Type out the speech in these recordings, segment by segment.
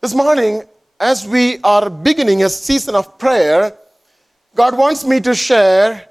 This morning, as we are beginning a season of prayer, God wants me to share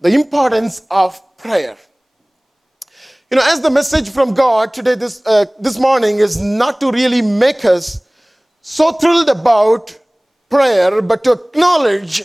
the importance of prayer. You know, as the message from God today, this, uh, this morning, is not to really make us so thrilled about prayer, but to acknowledge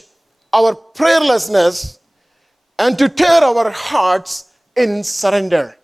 our prayerlessness and to tear our hearts in surrender.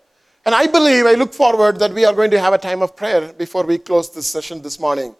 And I believe, I look forward that we are going to have a time of prayer before we close this session this morning.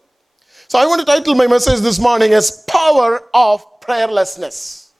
So I want to title my message this morning as Power of Prayerlessness.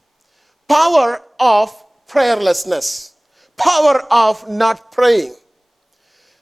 Power of Prayerlessness. Power of not praying.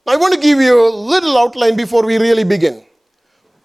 Now, I want to give you a little outline before we really begin.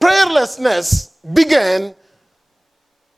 Prayerlessness began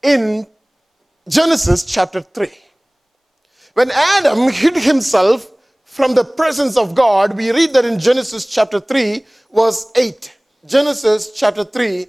in Genesis chapter 3. When Adam hid himself from the presence of God, we read that in Genesis chapter 3, verse 8. Genesis chapter 3,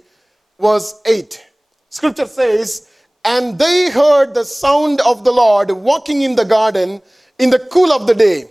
verse 8. Scripture says, And they heard the sound of the Lord walking in the garden in the cool of the day.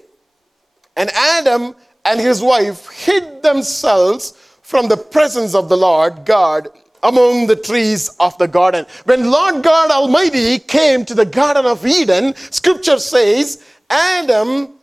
And Adam and his wife hid themselves from the presence of the Lord God among the trees of the garden. When Lord God Almighty came to the Garden of Eden, scripture says, Adam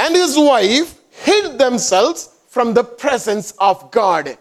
and his wife hid themselves from the presence of God.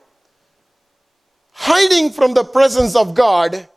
Hiding from the presence of God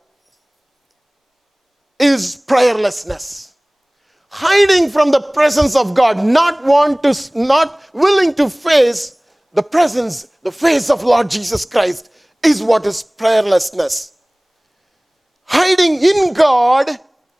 is prayerlessness. Hiding from the presence of God, not want to, not willing to face the presence, the face of Lord Jesus Christ, is what is prayerlessness. Hiding in God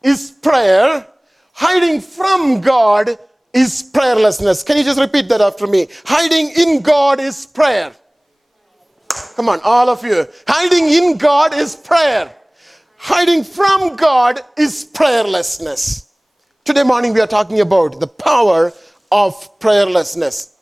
is prayer. Hiding from God is prayerlessness. Can you just repeat that after me? Hiding in God is prayer. Come on, all of you. Hiding in God is prayer. Hiding from God is prayerlessness. Today morning we are talking about the power of prayerlessness.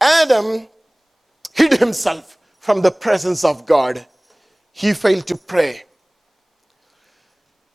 Adam hid himself from the presence of God. He failed to pray.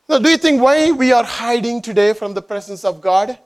Now, do you think why we are hiding today from the presence of God?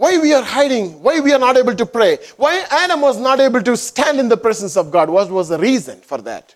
Why we are hiding? Why we are not able to pray? Why Adam was not able to stand in the presence of God? What was the reason for that?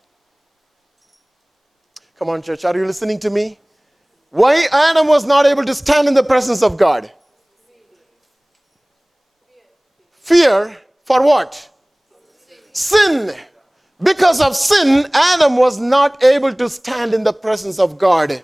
Come on, church, are you listening to me? Why Adam was not able to stand in the presence of God? Fear for what? Sin. Because of sin, Adam was not able to stand in the presence of God.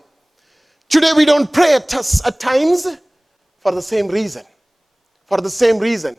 Today we don't pray at, at times for the same reason. For the same reason.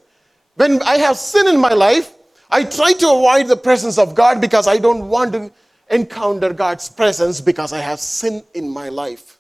When I have sin in my life, I try to avoid the presence of God because I don't want to encounter God's presence because I have sin in my life.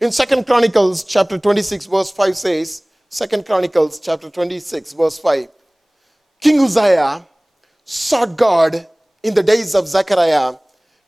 In Second Chronicles chapter 26 verse 5 says, Second Chronicles chapter 26 verse 5, King Uzziah sought God in the days of Zechariah,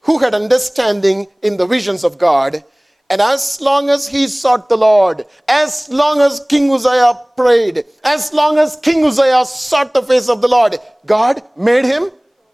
who had understanding in the visions of God. And as long as he sought the Lord, as long as King Uzziah prayed, as long as King Uzziah sought the face of the Lord, God made him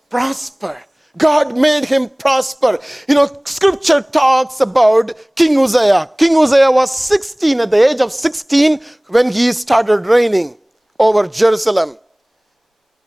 prosper. God made him prosper. You know, scripture talks about King Uzziah. King Uzziah was 16 at the age of 16 when he started reigning over Jerusalem.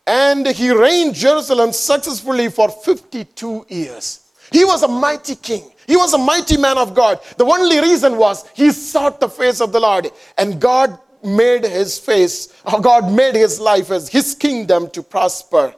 And he reigned Jerusalem successfully for 52 years. He was a mighty king. He was a mighty man of God. The only reason was he sought the face of the Lord. And God made his face, or God made his life as his kingdom to prosper.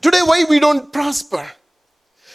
Today, why we don't prosper?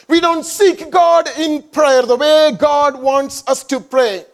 We don't seek God in prayer the way God wants us to pray.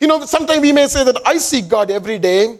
You know, sometimes we may say that I seek God every day.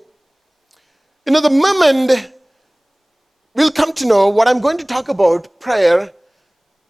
You know, the moment we'll come to know what I'm going to talk about prayer,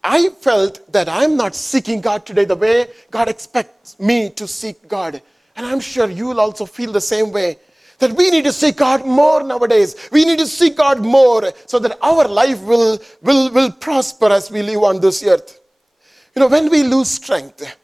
I felt that I'm not seeking God today the way God expects me to seek God. And I'm sure you will also feel the same way. That we need to seek God more nowadays. We need to seek God more so that our life will, will, will prosper as we live on this earth. You know, when we lose strength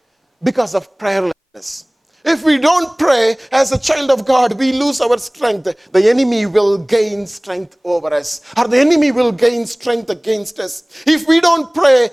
because of prayerlessness, if we don't pray as a child of God, we lose our strength. The enemy will gain strength over us, or the enemy will gain strength against us. If we don't pray,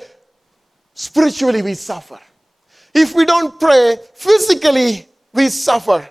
spiritually we suffer. If we don't pray, physically we suffer.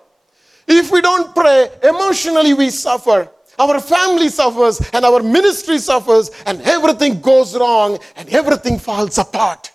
If we don't pray, emotionally we suffer. our family suffers, and our ministry suffers, and everything goes wrong, and everything falls apart.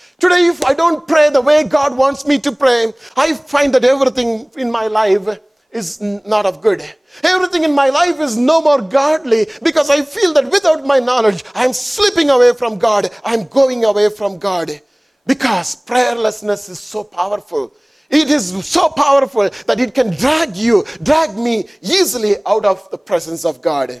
Today, if I don't pray the way God wants me to pray, I find that everything in my life is not of good. Everything in my life is no more godly because I feel that without my knowledge, I'm slipping away from God. I'm going away from God because prayerlessness is so powerful. It is so powerful that it can drag you, drag me easily out of the presence of God.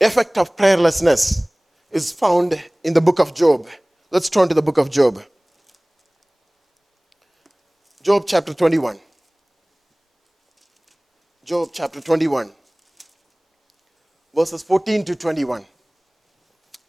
Effect of prayerlessness is found in the book of Job. Let's turn to the book of Job. Job chapter 21. Job chapter 21, verses 14 to 21.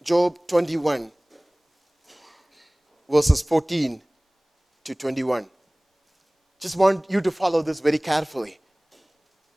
Job 21, verses 14 to 21. Just want you to follow this very carefully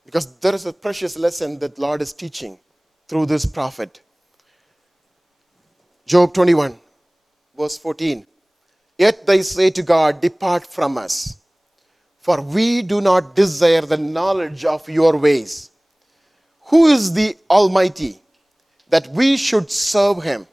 because there is a precious lesson that Lord is teaching through this prophet. Job 21, verse 14. Yet they say to God, Depart from us for we do not desire the knowledge of your ways. Who is the Almighty that we should serve him?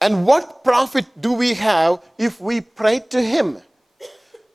And what profit do we have if we pray to him?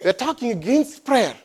They're talking against prayer.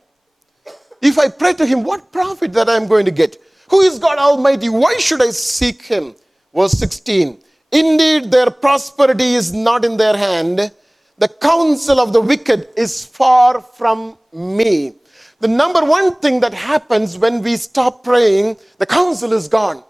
If I pray to him, what profit that I'm going to get? Who is God Almighty? Why should I seek him? Verse 16 Indeed, their prosperity is not in their hand the counsel of the wicked is far from me. The number one thing that happens when we stop praying, the counsel is gone.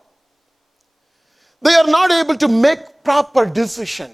They are not able to make proper decision.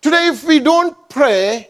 Today, if we don't pray,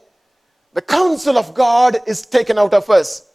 the counsel of God is taken out of us.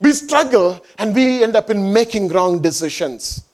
We struggle and we end up in making wrong decisions.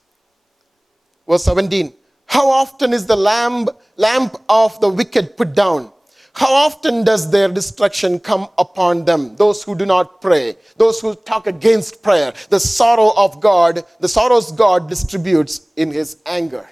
Verse 17 How often is the lamp, lamp of the wicked put down? How often does their destruction come upon them? Those who do not pray, those who talk against prayer, the sorrow of God, the sorrows God distributes in his anger.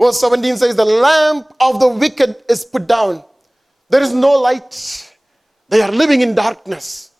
Verse 17 says, The lamp of the wicked is put down. There is no light. They are living in darkness.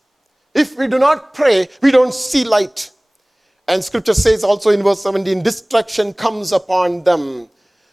If we do not pray, we don't see light. And scripture says also in verse 17, destruction comes upon them.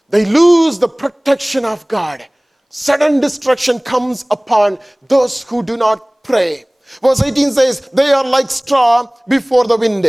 They lose the protection of God. Sudden destruction comes upon those who do not pray. Verse 18 says, They are like straw before the wind,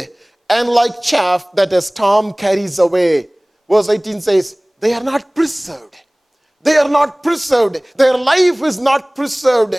and like chaff that a storm carries away. Verse 18 says, They are not preserved. They are not preserved. Their life is not preserved,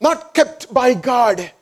not kept by God.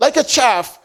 Like a chaff,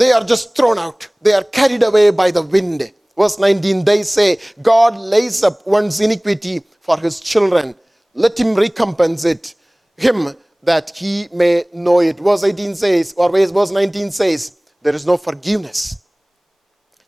they are just thrown out. They are carried away by the wind. Verse 19, they say, God lays up one's iniquity for his children let him recompense it, him that he may know it. Verse 18 says, or verse 19 says, there is no forgiveness.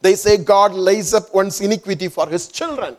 They say God lays up one's iniquity for his children.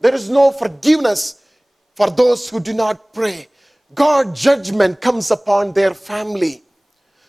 There is no forgiveness for those who do not pray. God's judgment comes upon their family.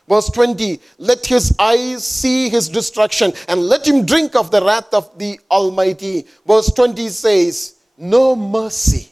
Verse 20, let his eyes see his destruction and let him drink of the wrath of the Almighty. Verse 20 says, no mercy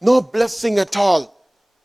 no blessing at all.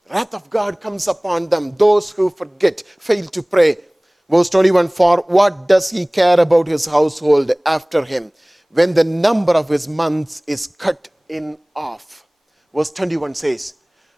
Wrath of God comes upon them, those who forget, fail to pray. Verse 21 For what does he care about his household after him when the number of his months is cut in off? Verse 21 says,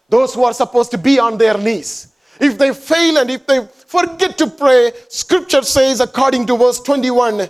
Those who are supposed to be on their knees, if they fail and if they forget to pray, scripture says, according to verse 21,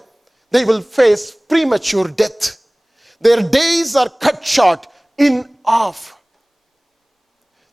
they will face premature death. Their days are cut short in half.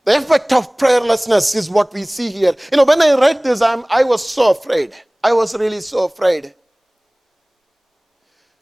The effect of prayerlessness is what we see here. You know, when I read this, I'm, I was so afraid. I was really so afraid.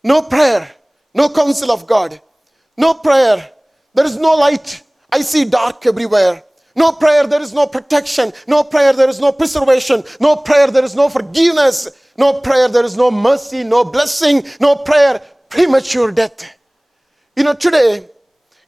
No prayer, no counsel of God, no prayer. There is no light. I see dark everywhere. No prayer, there is no protection. No prayer, there is no preservation. No prayer, there is no forgiveness. No prayer, there is no mercy, no blessing. No prayer, premature death. You know, today,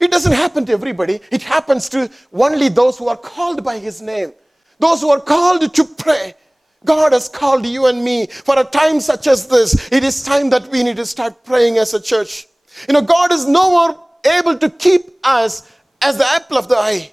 it doesn't happen to everybody, it happens to only those who are called by His name, those who are called to pray. God has called you and me for a time such as this. It is time that we need to start praying as a church. You know, God is no more able to keep us as the apple of the eye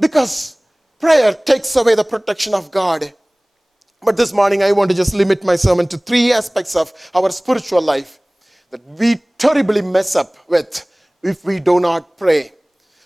because prayer takes away the protection of God. But this morning, I want to just limit my sermon to three aspects of our spiritual life that we terribly mess up with if we do not pray.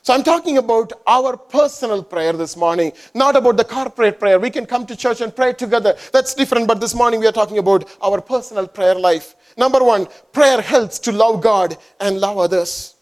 So I'm talking about our personal prayer this morning, not about the corporate prayer. We can come to church and pray together. That's different, but this morning we are talking about our personal prayer life. Number one, prayer helps to love God and love others.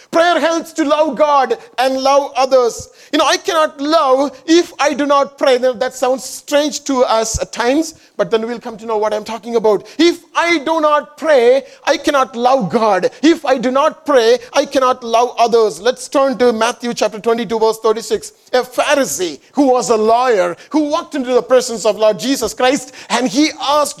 Prayer helps to love God and love others. You know, I cannot love if I do not pray. Now, That sounds strange to us at times, but then we'll come to know what I'm talking about. If I do not pray, I cannot love God. If I do not pray, I cannot love others. Let's turn to Matthew chapter 22, verse 36. A Pharisee who was a lawyer who walked into the presence of Lord Jesus Christ and he asked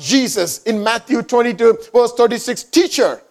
Jesus in Matthew 22, verse 36, Teacher,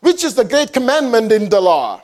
which is the great commandment in the law?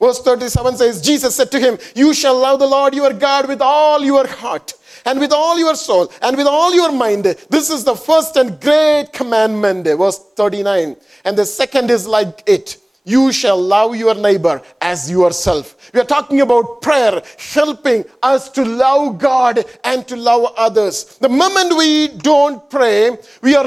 Verse 37 says, Jesus said to him, You shall love the Lord your God with all your heart, and with all your soul, and with all your mind. This is the first and great commandment. Verse 39. And the second is like it you shall love your neighbor as yourself. We are talking about prayer helping us to love God and to love others. The moment we don't pray, we are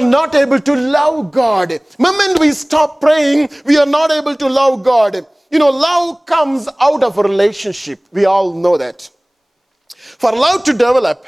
not able to love God. The moment we stop praying, we are not able to love God. You know, love comes out of a relationship. We all know that. For love to develop,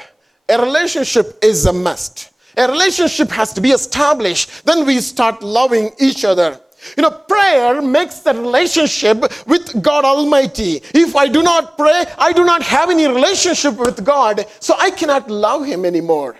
a relationship is a must. A relationship has to be established. Then we start loving each other. You know, prayer makes the relationship with God Almighty. If I do not pray, I do not have any relationship with God, so I cannot love Him anymore.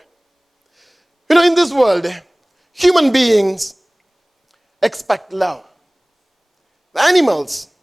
You know, in this world, human beings expect love. Animals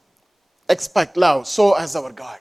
expect love, so as our God.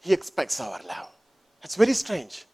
He expects our love. That's very strange.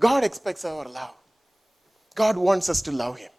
God expects our love. God wants us to love Him.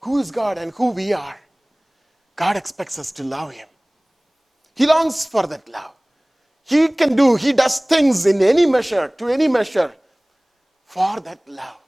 Who is God and who we are? God expects us to love Him. He longs for that love. He can do, He does things in any measure, to any measure, for that love.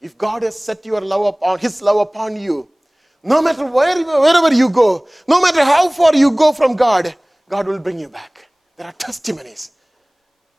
If God has set your love upon uh, His love upon you, no matter where, wherever you go, no matter how far you go from God, God will bring you back. There are testimonies.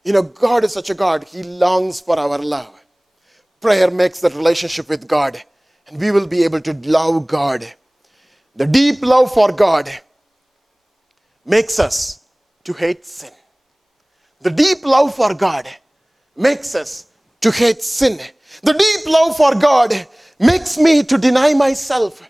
You know, God is such a God, He longs for our love. Prayer makes that relationship with God, and we will be able to love God. The deep love for God makes us to hate sin. The deep love for God makes us to hate sin. The deep love for God makes me to deny myself.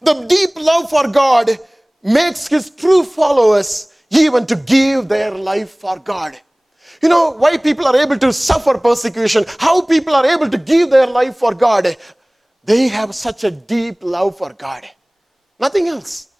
The deep love for God makes his true followers even to give their life for God. You know why people are able to suffer persecution, how people are able to give their life for God. They have such a deep love for God. Nothing else.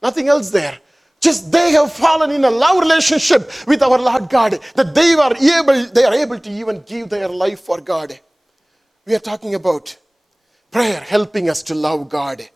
Nothing else there. Just they have fallen in a love relationship with our Lord God that they are able, they are able to even give their life for God. We are talking about prayer helping us to love God.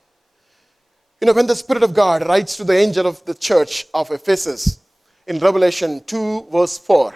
You know, when the Spirit of God writes to the angel of the church of Ephesus in Revelation 2, verse 4,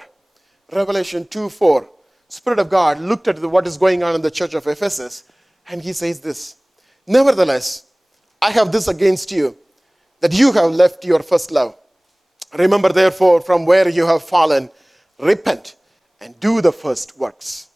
Revelation 2 4, Spirit of God looked at what is going on in the church of Ephesus and he says this Nevertheless, I have this against you, that you have left your first love. Remember, therefore, from where you have fallen, repent and do the first works.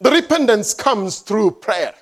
The repentance comes through prayer.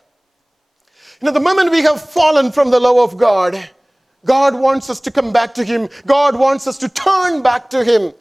You know, the moment we have fallen from the love of God, God wants us to come back to Him. God wants us to turn back to Him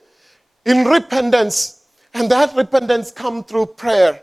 in repentance. And that repentance comes through prayer.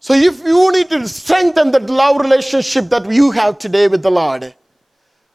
So if you need to strengthen that love relationship that you have today with the Lord,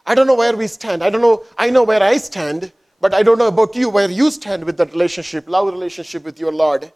I don't know where we stand. I don't know, I know where I stand, but I don't know about you, where you stand with that relationship, love relationship with your Lord.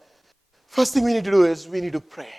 First thing we need to do is we need to pray.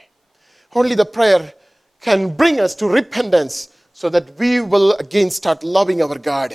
Only the prayer can bring us to repentance so that we will again start loving our God.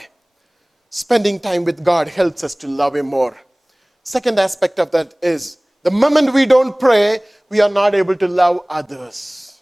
Spending time with God helps us to love Him more. Second aspect of that is the moment we don't pray, we are not able to love others.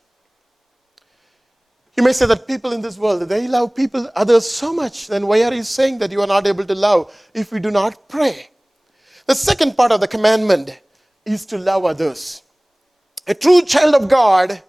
You may say that people in this world, they love people, others so much. Then why are you saying that you are not able to love if we do not pray? The second part of the commandment is to love others. A true child of God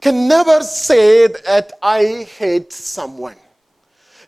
can never say that I hate someone.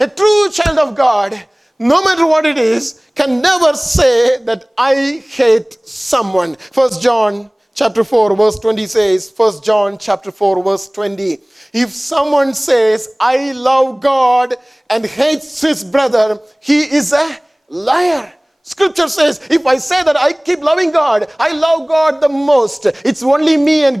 A true child of God, no matter what it is, can never say that I hate someone. First John chapter 4, verse 20 says, First John chapter 4, verse 20. If someone says, I love God and hates his brother, he is a liar. Scripture says, if I say that I keep loving God, I love God the most, it's only me and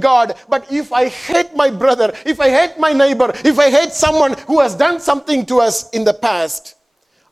God. But if I hate my brother, if I hate my neighbor, if I hate someone who has done something to us in the past,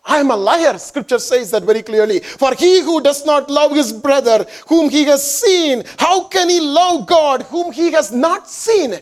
I am a liar. Scripture says that very clearly. For he who does not love his brother, whom he has seen, how can he love God, whom he has not seen?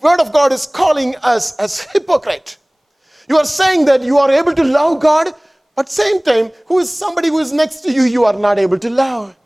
Word of God is calling us as hypocrite. You are saying that you are able to love God, but same time, who is somebody who is next to you you are not able to love?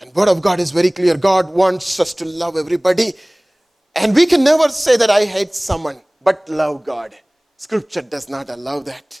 And word of God is very clear. God wants us to love everybody. And we can never say that I hate someone, but love God. Scripture does not allow that.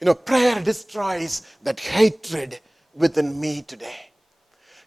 You know, prayer destroys that hatred within me today.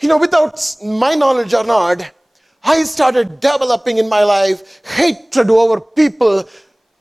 You know, without my knowledge or not, I started developing in my life hatred over people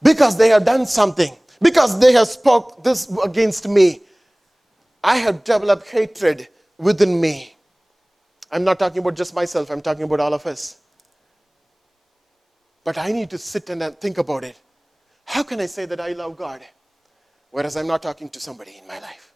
because they have done something because they have spoke this against me. I have developed hatred within me. I'm not talking about just myself. I'm talking about all of us. But i need to sit and uh, think about it. How can i say that i love god whereas i'm not talking to somebody in my life?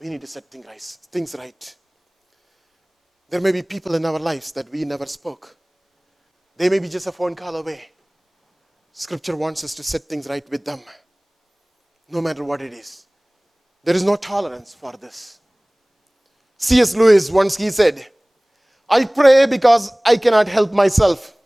We need to set things right, there may be people in our lives that we never spoke. They may be just a phone call away. Scripture wants us to set things right with them no matter what it is. There is no tolerance for this. C.S. Lewis once he said, I pray because I cannot help myself.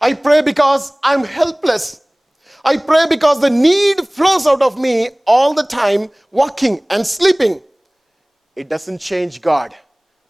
I pray because I'm helpless. I pray because the need flows out of me all the time, walking and sleeping. It doesn't change God.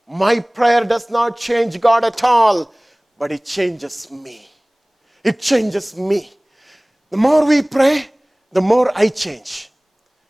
My prayer does not change God at all, but it changes me. It changes me. The more we pray, the more I change.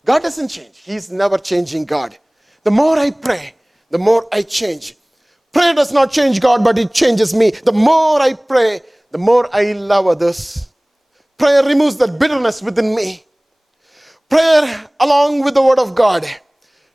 God doesn't change. He's never changing God. The more I pray, the more I change. Prayer does not change God, but it changes me. The more I pray, the more I love others. Prayer removes that bitterness within me. Prayer, along with the Word of God,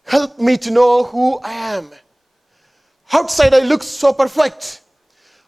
help me to know who I am. Outside, I look so perfect.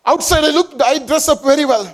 Outside, I look, I dress up very well.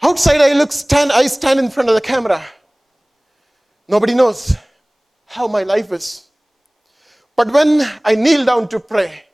Outside, I look, stand, I stand in front of the camera. Nobody knows how my life is. But when I kneel down to pray,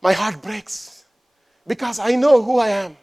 my heart breaks because I know who I am.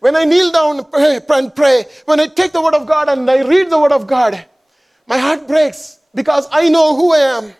When I kneel down pray, and pray, when I take the Word of God and I read the Word of God, my heart breaks because I know who I am.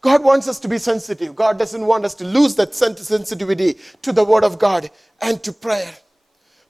God wants us to be sensitive. God doesn't want us to lose that sensitivity to the Word of God and to prayer.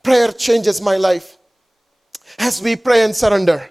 Prayer changes my life. As we pray and surrender,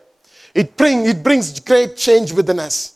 it, bring, it brings great change within us.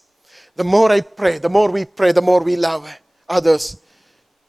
The more I pray, the more we pray, the more we love others.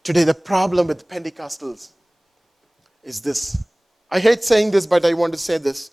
Today, the problem with Pentecostals is this. I hate saying this, but I want to say this.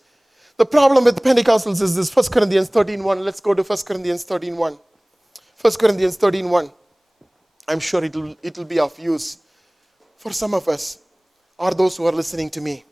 The problem with Pentecostals is this 1 Corinthians 13.1. Let's go to 1 Corinthians 13.1. 1 Corinthians 13.1. I'm sure it'll, it'll be of use for some of us or those who are listening to me.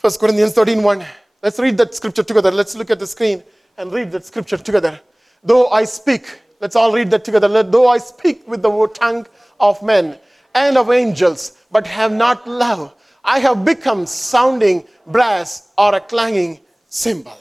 1 Corinthians 13.1. Let's read that scripture together. Let's look at the screen and read that scripture together. Though I speak, let's all read that together. Though I speak with the tongue of men and of angels, but have not love, I have become sounding brass or a clanging cymbal.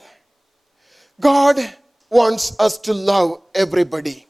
God wants us to love everybody.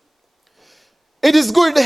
It is good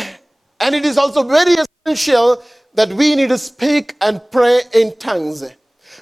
and it is also very essential that we need to speak and pray in tongues.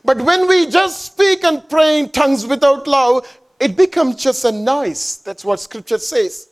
But when we just speak and pray in tongues without love, it becomes just a noise. That's what scripture says.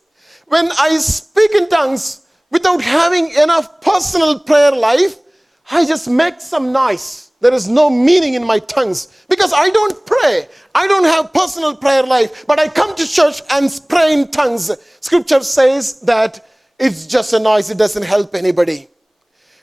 When I speak in tongues without having enough personal prayer life, I just make some noise. There is no meaning in my tongues because I don't pray. I don't have personal prayer life, but I come to church and pray in tongues. Scripture says that it's just a noise, it doesn't help anybody.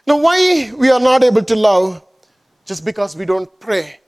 Now, why we are not able to love? Just because we don't pray.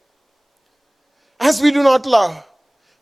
As we do not love,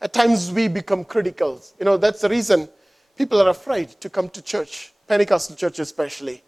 at times we become critical. You know, that's the reason people are afraid to come to church, Pentecostal church especially.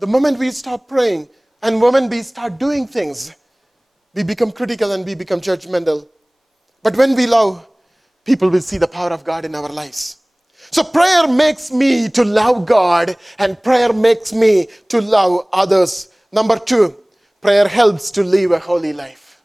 The moment we stop praying and the moment we start doing things, we become critical and we become judgmental. But when we love, people will see the power of God in our lives. So prayer makes me to love God, and prayer makes me to love others. Number two, prayer helps to live a holy life.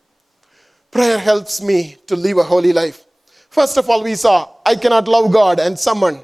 Prayer helps me to live a holy life. First of all, we saw I cannot love God and someone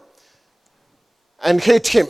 and hate him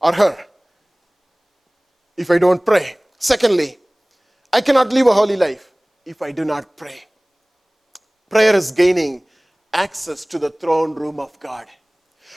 or her if I don't pray. Secondly, I cannot live a holy life if I do not pray. Prayer is gaining access to the throne room of God.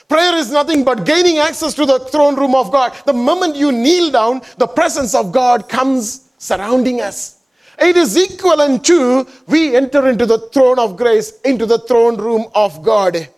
Prayer is nothing but gaining access to the throne room of God. The moment you kneel down, the presence of God comes surrounding us. It is equivalent to we enter into the throne of grace, into the throne room of God.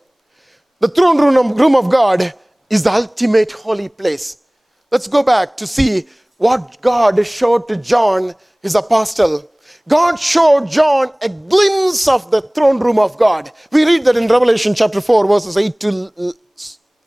The throne room of God is the ultimate holy place. Let's go back to see what God showed to John, his apostle. God showed John a glimpse of the throne room of God. We read that in Revelation chapter 4, verses 8 to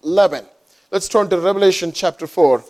11. Let's turn to Revelation chapter 4,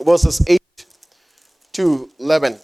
verses 8 to 11.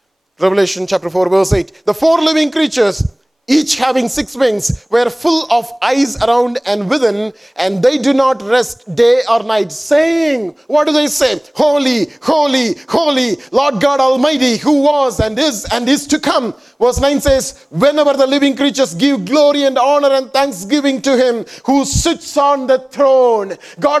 Revelation chapter 4, verse 8. The four living creatures each having six wings, were full of eyes around and within, and they do not rest day or night, saying, What do they say? Holy, holy, holy, Lord God Almighty, who was and is and is to come. Verse 9 says, Whenever the living creatures give glory and honor and thanksgiving to him who sits on the throne, God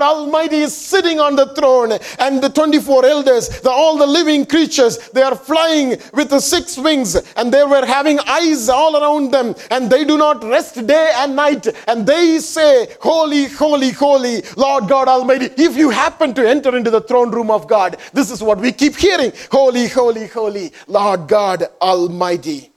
Almighty is sitting on the throne, and the 24 elders, the, all the living creatures, they are flying with the six wings, and they were having eyes all around them, and they do not rest day and night, and they say, Holy, holy, holy, Lord God Almighty. If you happen to enter into the throne room of God, this is what we keep hearing Holy, holy, holy, Lord God Almighty.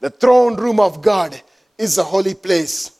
The throne room of God is a holy place.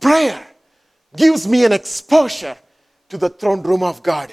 Prayer gives me an exposure to the throne room of God.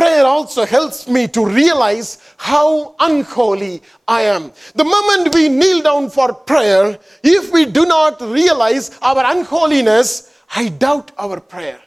Prayer also helps me to realize how unholy I am. The moment we kneel down for prayer, if we do not realize our unholiness, I doubt our prayer.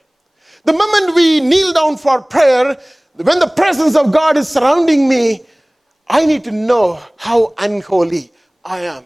The moment we kneel down for prayer, when the presence of God is surrounding me, I need to know how unholy I am.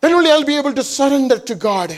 Then only I'll be able to surrender to God.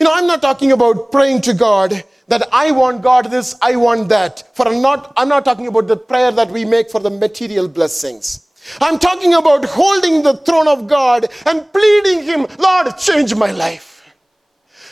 You know, I'm not talking about praying to God that I want God this, I want that. For I'm not, I'm not talking about the prayer that we make for the material blessings. I'm talking about holding the throne of God and pleading Him, Lord, change my life.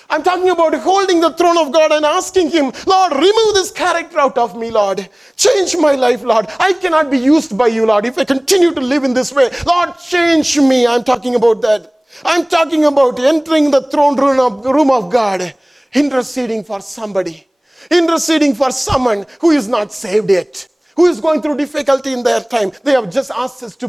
I'm talking about holding the throne of God and asking Him, Lord, remove this character out of me, Lord. Change my life, Lord. I cannot be used by you, Lord, if I continue to live in this way. Lord, change me. I'm talking about that. I'm talking about entering the throne room of, room of God, interceding for somebody, interceding for someone who is not saved yet who is going through difficulty in their time. They have just asked us to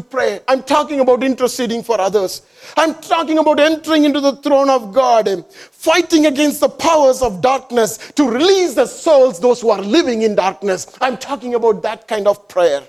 pray. I'm talking about interceding for others. I'm talking about entering into the throne of God, fighting against the powers of darkness to release the souls, those who are living in darkness. I'm talking about that kind of prayer.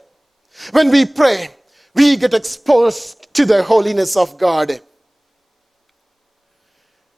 When we pray, we get exposed to the holiness of God.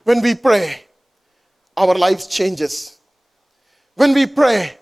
When we pray, our lives changes. When we pray,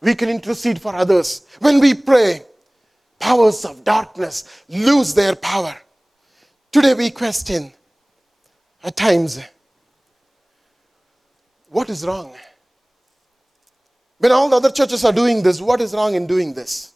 we can intercede for others. When we pray, powers of darkness lose their power. Today we question at times what is wrong? When all the other churches are doing this, what is wrong in doing this?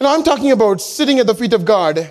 Know, I'm talking about sitting at the feet of God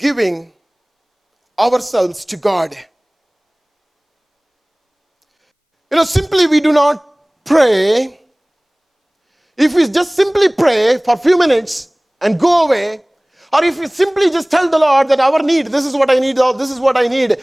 giving ourselves to God. You know, simply we do not pray. If we just simply pray for a few minutes and go away, or if we simply just tell the Lord that our need, this is what I need, or this is what I need,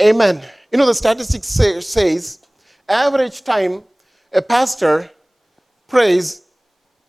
amen. You know, the statistics say, says average time a pastor prays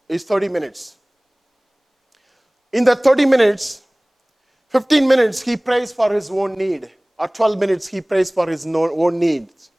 is 30 minutes. In that 30 minutes, 15 minutes he prays for his own need, or 12 minutes he prays for his own needs.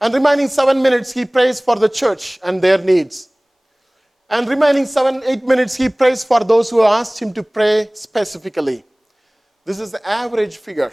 And remaining seven minutes he prays for the church and their needs. And remaining seven, eight minutes he prays for those who asked him to pray specifically. This is the average figure.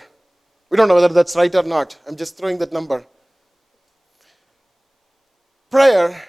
We don't know whether that's right or not. I'm just throwing that number. Prayer,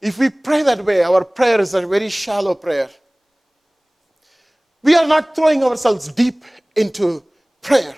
if we pray that way, our prayer is a very shallow prayer. We are not throwing ourselves deep into prayer.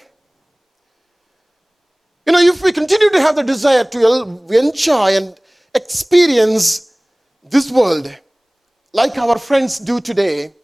You know, if we continue to have the desire to enjoy and experience this world like our friends do today,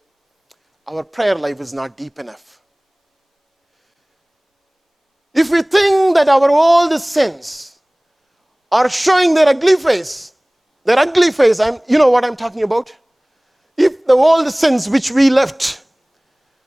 our prayer life is not deep enough. If we think that our old sins are showing their ugly face, their ugly face, I'm, you know what I'm talking about? If the old sins which we left,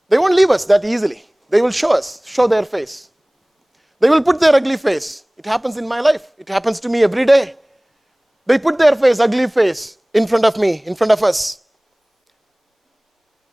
they won't leave us that easily. They will show us, show their face. They will put their ugly face. It happens in my life. It happens to me every day. They put their face, ugly face, in front of me, in front of us.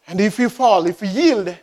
And if we fall, if we yield,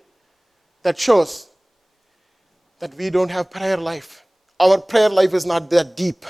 that shows that we don't have prayer life. Our prayer life is not that deep.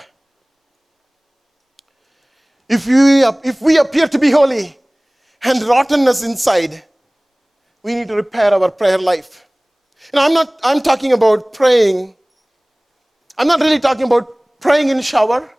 If we, if we appear to be holy and rottenness inside, we need to repair our prayer life. And I'm not, I'm talking about praying. I'm not really talking about praying in shower.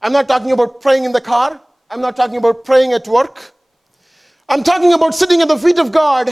I'm not talking about praying in the car. I'm not talking about praying at work. I'm talking about sitting at the feet of God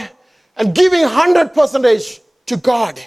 and giving 100% to God.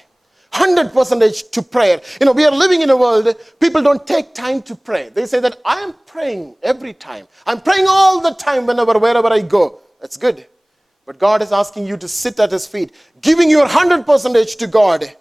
100% to prayer. You know, we are living in a world, people don't take time to pray. They say that I am praying every time. I'm praying all the time whenever, wherever I go. That's good. But God is asking you to sit at His feet, giving your 100% to God.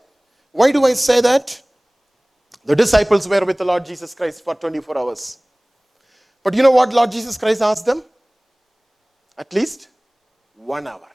Why do I say that? The disciples were with the Lord Jesus Christ for 24 hours. But you know what Lord Jesus Christ asked them? At least one hour.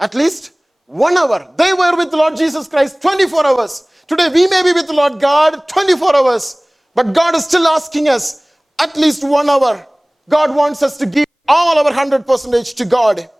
At least one hour. They were with the Lord Jesus Christ 24 hours. Today we may be with the Lord God 24 hours. But God is still asking us at least one hour. God wants us to give all our 100% to God.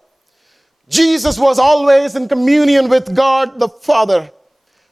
Jesus was always in communion with God the Father.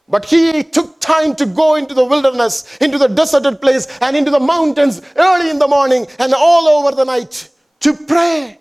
But he took time to go into the wilderness, into the deserted place, and into the mountains early in the morning and all over the night to pray.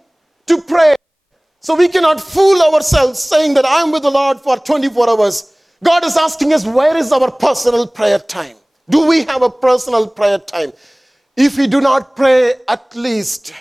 To pray. So we cannot fool ourselves saying that I'm with the Lord for 24 hours. God is asking us, where is our personal prayer time? Do we have a personal prayer time? If we do not pray at least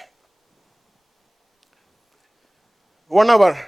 one hour,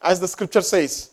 as the scripture says,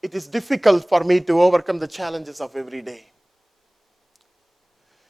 it is difficult for me to overcome the challenges of every day.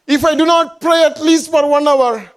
If I do not pray at least for one hour,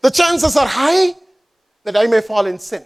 the chances are high that I may fall in sin.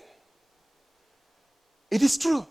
It is true.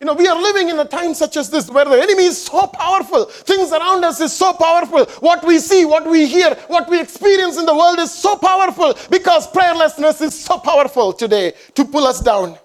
You know, we are living in a time such as this where the enemy is so powerful. Things around us is so powerful. What we see, what we hear, what we experience in the world is so powerful because prayerlessness is so powerful today to pull us down.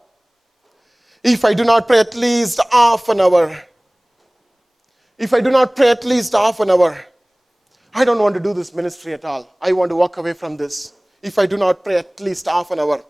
If I do not pray at least half an hour, if I do not pray at least half an hour, I don't want to do this ministry at all. I want to walk away from this. If I do not pray at least half an hour,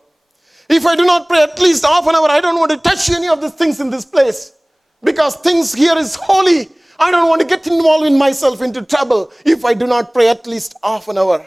if I do not pray at least half an hour, I don't want to touch any of the things in this place because things here is holy. I don't want to get involved in myself into trouble if I do not pray at least half an hour.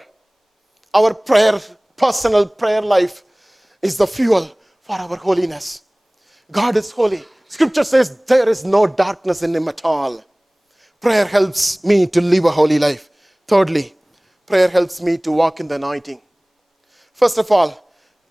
Our prayer, personal prayer life, is the fuel for our holiness. God is holy. Scripture says there is no darkness in Him at all. Prayer helps me to live a holy life. Thirdly, prayer helps me to walk in the anointing. First of all,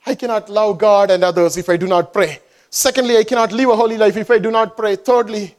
I cannot love God and others if I do not pray. Secondly, I cannot live a holy life if I do not pray. Thirdly,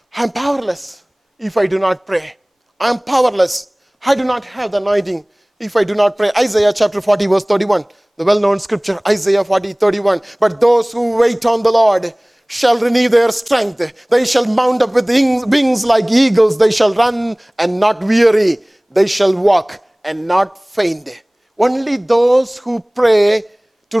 I'm powerless if I do not pray. I'm powerless. I do not have the anointing if I do not pray. Isaiah chapter 40, verse 31, the well known scripture, Isaiah 40, 31. But those who wait on the Lord shall renew their strength. They shall mount up with wings like eagles. They shall run and not weary. They shall walk and not faint. Only those who pray to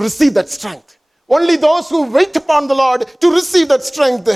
receive that strength. Only those who wait upon the Lord to receive that strength.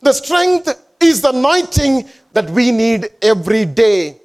The strength is the anointing that we need every day.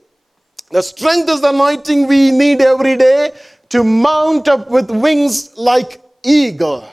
The strength is the anointing we need every day to mount up with wings like eagle.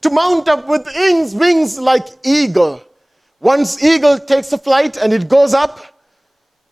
To mount up with wings, wings like eagle. Once eagle takes a flight and it goes up,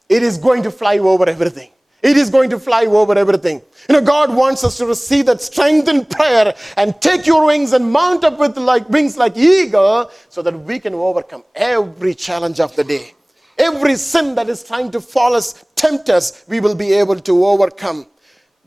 it is going to fly over everything. It is going to fly over everything. You know, God wants us to receive that strength in prayer and take your wings and mount up with like wings like eagle so that we can overcome every challenge of the day. Every sin that is trying to fall us, tempt us, we will be able to overcome.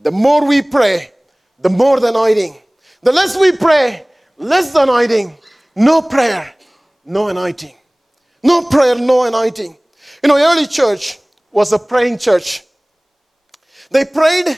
The more we pray, the more the anointing. The less we pray, less the anointing. No prayer, no anointing. No prayer, no anointing. You know, early church was a praying church. They prayed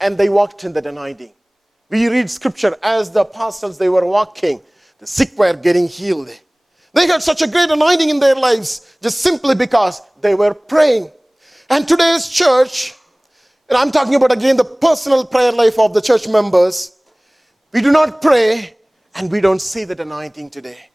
and they walked in that anointing. We read scripture as the apostles they were walking, the sick were getting healed. They had such a great anointing in their lives just simply because they were praying. And today's church, and I'm talking about again the personal prayer life of the church members, we do not pray and we don't see that anointing today.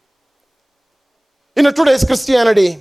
You know, today's Christianity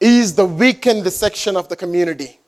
is the weakened section of the community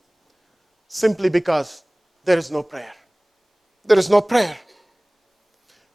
simply because there is no prayer. There is no prayer.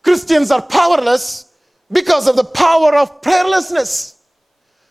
Christians are powerless because of the power of prayerlessness.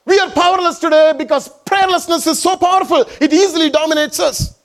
We are powerless today because prayerlessness is so powerful, it easily dominates us.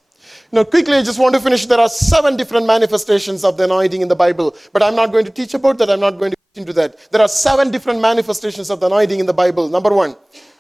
Now, quickly, I just want to finish. There are seven different manifestations of the anointing in the Bible, but I'm not going to teach about that. I'm not going to get into that. There are seven different manifestations of the anointing in the Bible. Number one,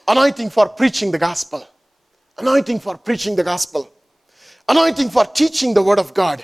anointing for preaching the gospel, anointing for preaching the gospel, anointing for teaching the word of God,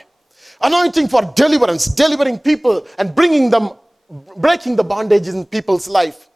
anointing for deliverance, delivering people and bringing them, breaking the bondages in people's life,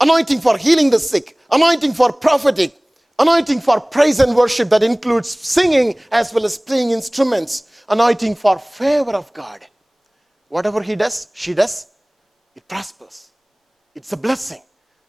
anointing for healing the sick, anointing for prophetic, anointing for praise and worship that includes singing as well as playing instruments, anointing for favor of God. Whatever he does, she does, it prospers. It's a blessing.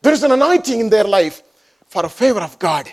There is an anointing in their life for a favor of God.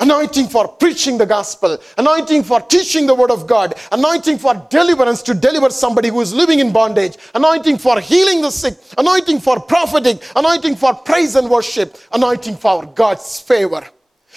Anointing for preaching the gospel, anointing for teaching the word of God, anointing for deliverance to deliver somebody who is living in bondage, anointing for healing the sick, anointing for prophetic, anointing for praise and worship, anointing for God's favor.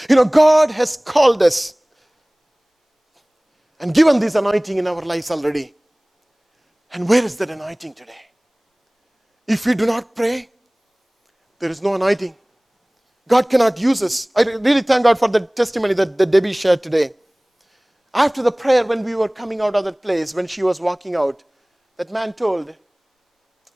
You know, God has called us and given this anointing in our lives already. And where is that anointing today? If we do not pray, there is no anointing. God cannot use us. I really thank God for the testimony that, that Debbie shared today. After the prayer, when we were coming out of that place, when she was walking out, that man told,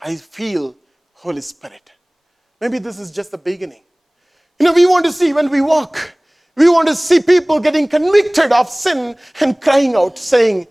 I feel Holy Spirit. Maybe this is just the beginning. You know, we want to see when we walk, we want to see people getting convicted of sin and crying out, saying,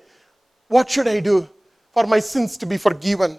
What should I do for my sins to be forgiven?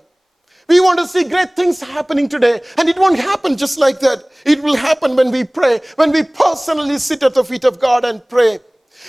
We want to see great things happening today, and it won't happen just like that. It will happen when we pray, when we personally sit at the feet of God and pray.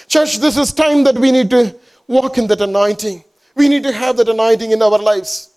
Church, this is time that we need to walk in that anointing. We need to have that anointing in our lives.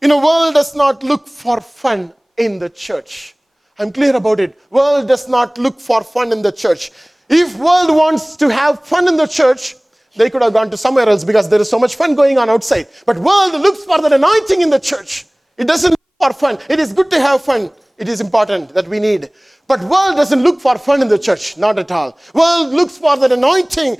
You know, world does not look for fun in the church. I'm clear about it. World does not look for fun in the church. If world wants to have fun in the church, they could have gone to somewhere else because there is so much fun going on outside. But world looks for that anointing in the church. It doesn't look for fun. It is good to have fun. It is important that we need. But world doesn't look for fun in the church. Not at all. World looks for that anointing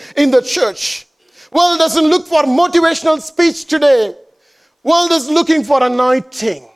in the church. World doesn't look for motivational speech today. World is looking for anointing.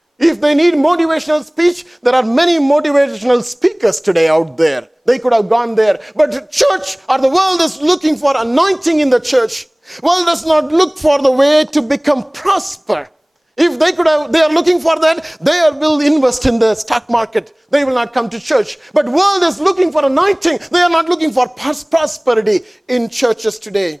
If they need motivational speech, there are many motivational speakers today out there. They could have gone there. But church or the world is looking for anointing in the church. World does not look for the way to become prosper. If they could have, they are looking for that, they will invest in the stock market. They will not come to church. But world is looking for anointing. They are not looking for prosperity in churches today.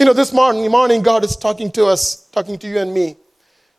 You know, this morning, morning God is talking to us, talking to you and me,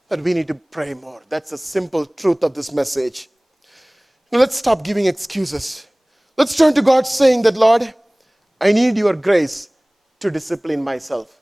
that we need to pray more. That's the simple truth of this message. Now, let's stop giving excuses. Let's turn to God saying that, Lord, I need your grace to discipline myself.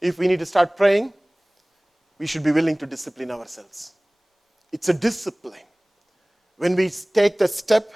If we need to start praying, we should be willing to discipline ourselves. It's a discipline. When we take the step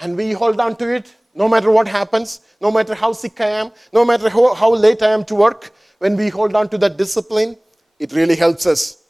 and we hold on to it, no matter what happens, no matter how sick I am, no matter how, how late I am to work, when we hold on to that discipline, it really helps us.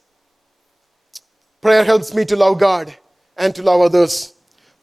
Prayer helps me to love God and to love others.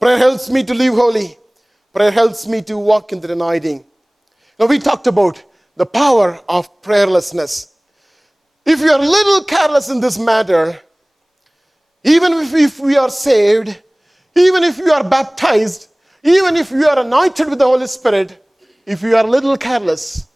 Prayer helps me to live holy. Prayer helps me to walk in the anointing. Now, we talked about the power of prayerlessness. If we are a little careless in this matter, even if, if we are saved, even if we are baptized, even if we are anointed with the Holy Spirit, if we are a little careless,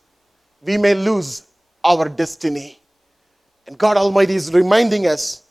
we may lose our destiny. And God Almighty is reminding us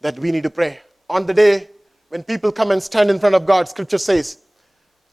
that we need to pray. On the day when people come and stand in front of God, scripture says,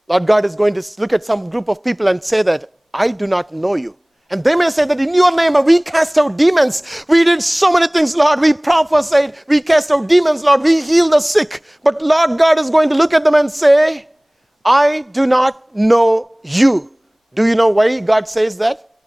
Lord God is going to look at some group of people and say that, I do not know you. And they may say that in your name we cast out demons. We did so many things, Lord. We prophesied, we cast out demons, Lord. We healed the sick. But Lord God is going to look at them and say, I do not know you. Do you know why God says that?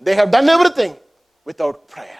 They have done everything without prayer.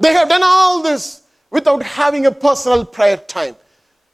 They have done all this without having a personal prayer time.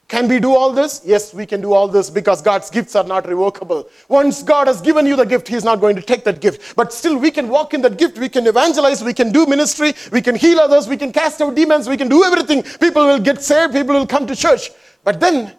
Can we do all this? Yes, we can do all this because God's gifts are not revocable. Once God has given you the gift, He's not going to take that gift. But still, we can walk in that gift. We can evangelize. We can do ministry. We can heal others. We can cast out demons. We can do everything. People will get saved. People will come to church. But then,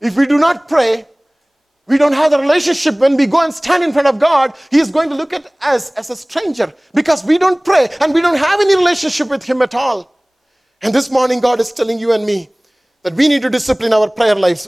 if we do not pray, we don't have the relationship. When we go and stand in front of God, He is going to look at us as a stranger because we don't pray and we don't have any relationship with Him at all. And this morning, God is telling you and me that we need to discipline our prayer lives.